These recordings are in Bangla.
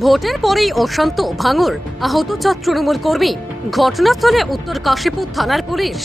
ভোটের পরেই অশান্ত ভাঙর। আহত চার তৃণমূল কর্মী। ঘটনাস্থলে উত্তর কাশীপুর থানার পুলিশ।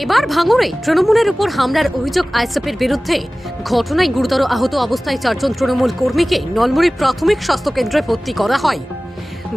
এবার ভাঙরে তৃণমূলের উপর হামলার অভিযোগ আইসএফের বিরুদ্ধে। ঘটনায় গুরুতর আহত অবস্থায় চারজন তৃণমূল কর্মীকে নলমুড়ি প্রাথমিক স্বাস্থ্য কেন্দ্রে ভর্তি করা হয়।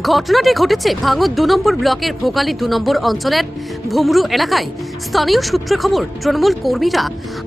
ঘটনাটি ঘটেছে ভাঙর দু নম্বর ব্লকের ভোগালী দু নম্বর অঞ্চলের ভুমরু এলাকায়। স্থানীয় সূত্রে খবর, তৃণমূল কর্মীরা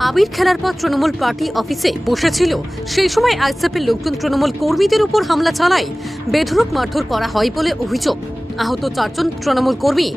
আবির খেলার পর তৃণমূল পার্টি অফিসে বসেছিল। সেই সময় আইএসএফের লোকজন তৃণমূল কর্মীদের উপর হামলা চালায়। বেধরক মারধর করা হয় বলে অভিযোগ। আহত চারজন তৃণমূল কর্মী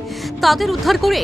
তাদের উদ্ধার করে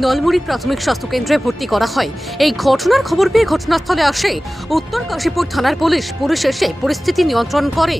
নলমুড়ি প্রাথমিক স্বাস্থ্য কেন্দ্রে ভর্তি করা হয়। এই ঘটনার খবর পেয়ে ঘটনাস্থলে আসে উত্তর কাশীপুর থানার পুলিশ। পুলিশ এসে পরিস্থিতি নিয়ন্ত্রণ করে।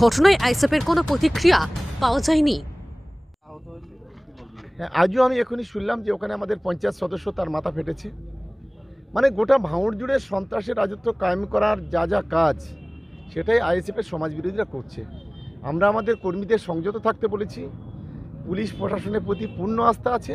ঘটনায় আইএসএফের কোনো প্রতিক্রিয়া পাওয়া যায়নি। হ্যাঁ আজও আমি এখনই শুনলাম যে ওখানে আমাদের পঞ্চায়েত সদস্য তার মাথা ফেটেছে। মানে গোটা ভাঙড় জুড়ে সন্ত্রাসের রাজত্ব কায়েম করার যা যা কাজ, সেটাই আইএসএফের সমাজ বিরোধীরা করছে। আমরা আমাদের কর্মীদের সংযত থাকতে বলেছি। পুলিশ প্রশাসনের প্রতি পূর্ণ আস্থা আছে।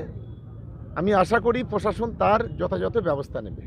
আমি আশা করি প্রশাসন তার যথাযথ ব্যবস্থা নেবে।